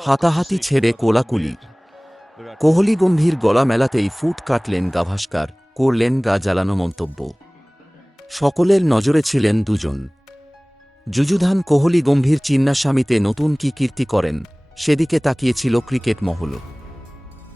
হাতাহাতি ছেড়ে কোলাকুলি। কোহলি গম্ভীর গলা মেলাতেই ফুট কাটলেন গাভাস্কার, করলেন গা জ্বালানো মন্তব্য। সকলের নজরে ছিলেন দুজন। যুযুধান কোহলি গম্ভীর চিন্নাস্বামীতে নতুন কি কীর্তি করেন, সেদিকে তাকিয়েছিল ক্রিকেট মহল।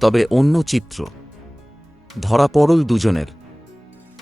তবে অন্য চিত্র। ধরা পড়ল দুজনের।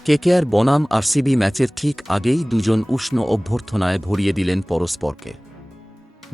কেকেআর বনাম আরসিবি ম্যাচের ঠিক আগেই দুজন উষ্ণ অভ্যর্থনায় ভরিয়ে দিলেন পরস্পরকে।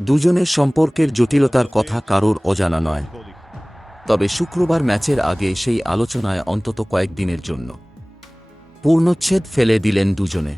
দুজনের সম্পর্কের জটিলতার কথা কারোর অজানা নয়। তবে শুক্রবার ম্যাচের আগে সেই আলোচনায় অন্তত কয়েকদিনের জন্য। পূর্ণচ্ছেদ ফেলে দিলেন দুজনে।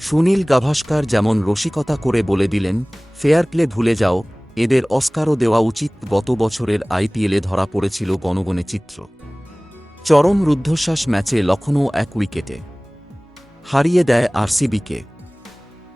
সুনীল গাভাস্কার যেমন রসিকতা করে বলে দিলেন, ফেয়ার প্লে ভুলে যাও, এদের অস্কারও দেওয়া উচিত। গত বছরের আইপিএলে ধরা পড়েছিল গণগণে চিত্র। চরম রুদ্ধশ্বাস ম্যাচে লখনৌ এক উইকেটে। হারিয়ে দেয় আরসিবিকে।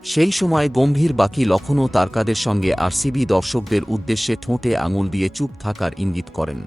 সেই সময় গম্ভীর বাকি লখনৌ তারকাদের সঙ্গে আরসিবি দর্শকদের উদ্দেশ্যে ঠোঁটে আঙুল দিয়ে চুপ থাকার ইঙ্গিত করেন।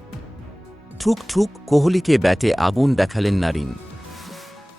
ঠুক ঠুক কোহলিকে ব্যাটে আগুন দেখালেন নারিন।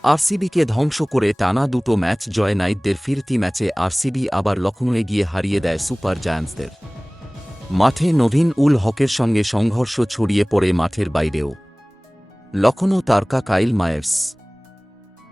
আরসিবিকে ধ্বংস করে টানা দুটো ম্যাচ জয় নাইটদের ফিরতি ম্যাচে আরসিবি আবার লখনৌয়ে গিয়ে হারিয়ে দেয় সুপার জায়ান্টসদের। মাঠে নভীন উল হকের সঙ্গে সংঘর্ষ ছড়িয়ে পড়ে মাঠের বাইরেও। লখনৌ তারকা কাইল মায়ার্স।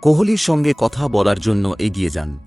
কোহলির সঙ্গে কথা বলার জন্য এগিয়ে যান।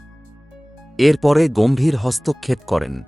এরপরে গম্ভীর হস্তক্ষেপ করেন।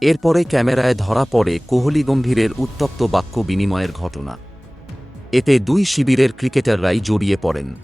এরপরে ক্যামেরায় ধরা পড়ে কোহলি গম্ভীরের উত্তপ্ত বাক্য বিনিময়ের ঘটনা। এতে দুই শিবিরের ক্রিকেটাররাই জড়িয়ে পড়েন।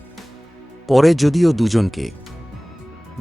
পরে যদিও দুজনকে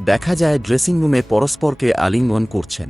দেখা যায় ড্রেসিং রুমে পরস্পরকে আলিঙ্গন করছেন।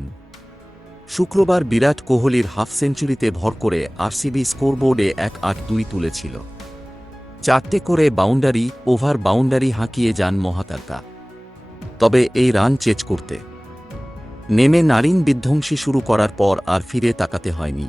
শুক্রবার বিরাট কোহলির হাফ সেঞ্চুরিতে ভর করে আরসিবি স্কোরবোর্ডে এক আট দুই তুলেছিল। চারটে করে বাউন্ডারি, ওভার বাউন্ডারি হাঁকিয়ে যান মহাতারকা। তবে এই রান চেজ করতে। নেমে নারীন বিধ্বংসী শুরু করার পর আর ফিরে তাকাতে হয়নি।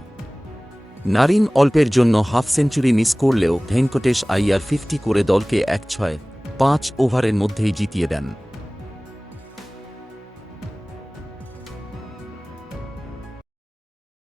নারিন অল্পের জন্য হাফ সেঞ্চুরি মিস করলেও ভেঙ্কটেশ আইয়ার ফিফটি করে দলকে এক ছয়, পাঁচ ওভারের মধ্যেই জিতিয়ে দেন।